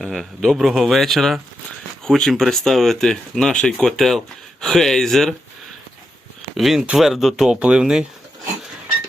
Е, Доброго вечора. Хочемо представити наш котел Хейзер. Він твердотопливний.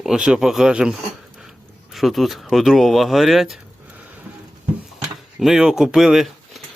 Ось покажемо, що тут дрова горять. Ми його купили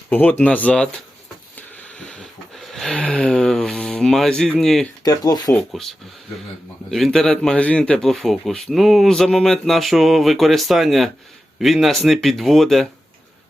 год назад е, в магазині Теплофокус. В інтернет-магазині Теплофокус. Ну, за момент нашого використання він нас не підводить,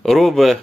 робить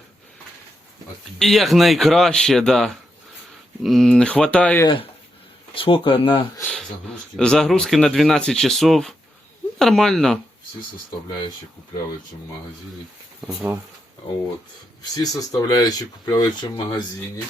як найкраще, да. М, Хватає скільки на Загрузки. загрузки на 12 часов. Нормально. Всі составляющие купляли в цьому магазині. Ага. От. Всі составляющие купляли в цьому магазині.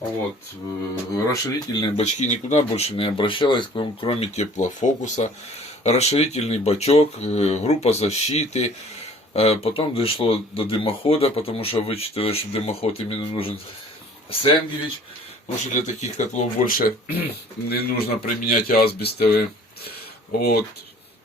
Вот. э, Расширительные бачки никуда больше не обращалась, кроме, кроме теплофокуса. Расширительный бачок, э, группа защиты. Потом дошло до дымохода, потому что вычитали, что дымоход именно нужен сэндвич. Потому что для таких котлов больше не нужно применять асбестовые. Вот.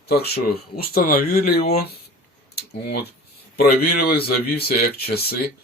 Так що установили його. От. Проверили, завівся як часи.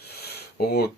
От.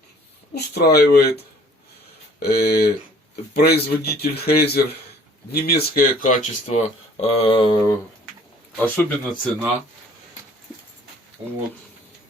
Устраивает. Э, производитель Хейзер. Немецкое качество. э, особенно цена. Вот.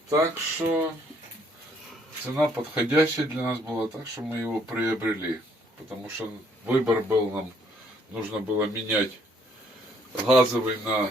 Так что цена подходящая для нас была, так что мы его приобрели. Потому что выбор был нам, нужно было менять газовый на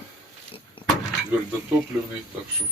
твердотопливный, так что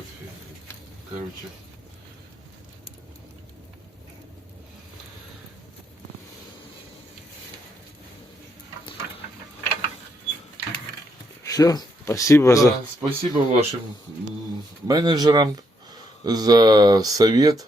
фи- короче, Все. Спасибо за. Да, спасибо вашим менеджерам за совет.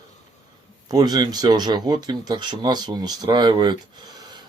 Пользуемся уже год им, так что нас он устраивает.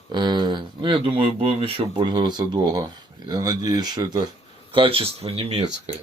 Э, Ну, я думаю, будем еще пользоваться долго. Я надеюсь, что это качество немецкое.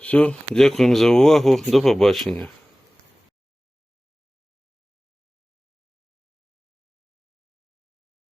Все. Дякуємо за увагу. До побачення.